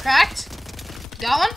Cracked. Got one?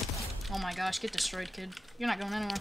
Oh my gosh, get destroyed, kid. You're not going anywhere.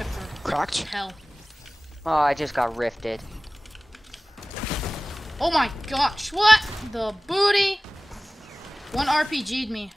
Except for Cracked. hell. Oh, I just got rifted. Oh my gosh, what? The booty? One RPG'd me.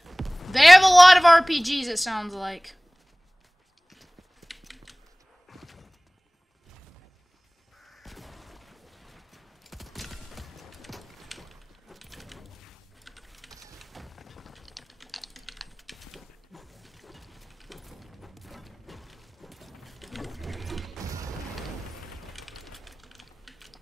They have a lot of RPGs, it sounds like.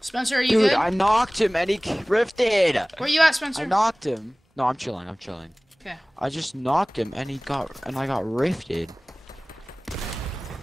Spencer, are you Dude, good? I knocked him and he rifted. Where you at, Spencer? I knocked him. No, I'm chilling. I'm chilling. Okay. I just knocked him and he got and I got rifted.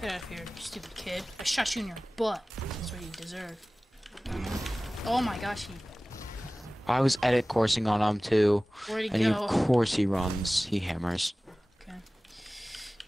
Get out of here, you stupid kid. I shot you in your butt. That's what you deserve. Oh my gosh, he. I was edit coursing on him too, Where'd he and he, go? of course he runs. He hammers. Okay.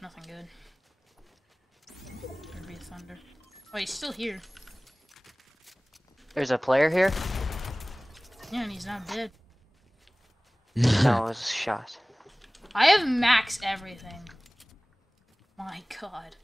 Nothing good. There'd be a thunder. Oh, he's still here. There's a player here? Yeah, and he's not dead. No, it was a shot. I have max everything. My god.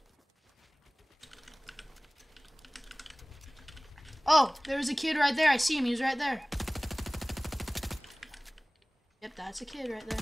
Oh, there was a kid right there. I see him. He was right there. Yep, that's a kid right there.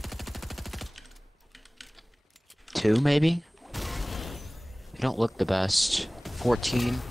Two maybe. They don't look the best. 14,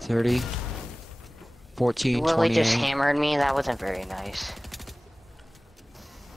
30, 14, Willie 28. just hammered me. That wasn't very nice.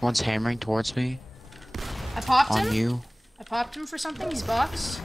One's hammering towards me. I popped On him. you. I popped him for something. He's boxed.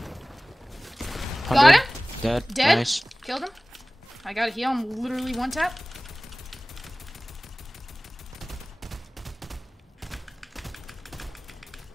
Got him. Dead. Dead. Nice. Killed him. I got a heal. I'm literally one tap.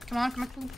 Come on, come on, come on.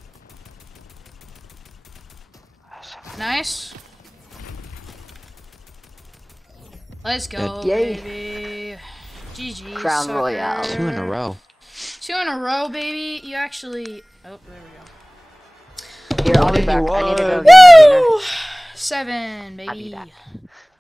Nice. Let's go, Yay. baby. GG. Crown sucker. Royale. Two in a row. Two in a row, baby. You actually. Oh, there we go. Here, I'll be back. I need to go Woo! get my dinner. Woo! Seven, I'll be baby. back.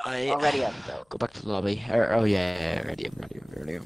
I Already up though. Go back to the lobby. Er, oh yeah, yeah, yeah, ready up, ready up, ready up.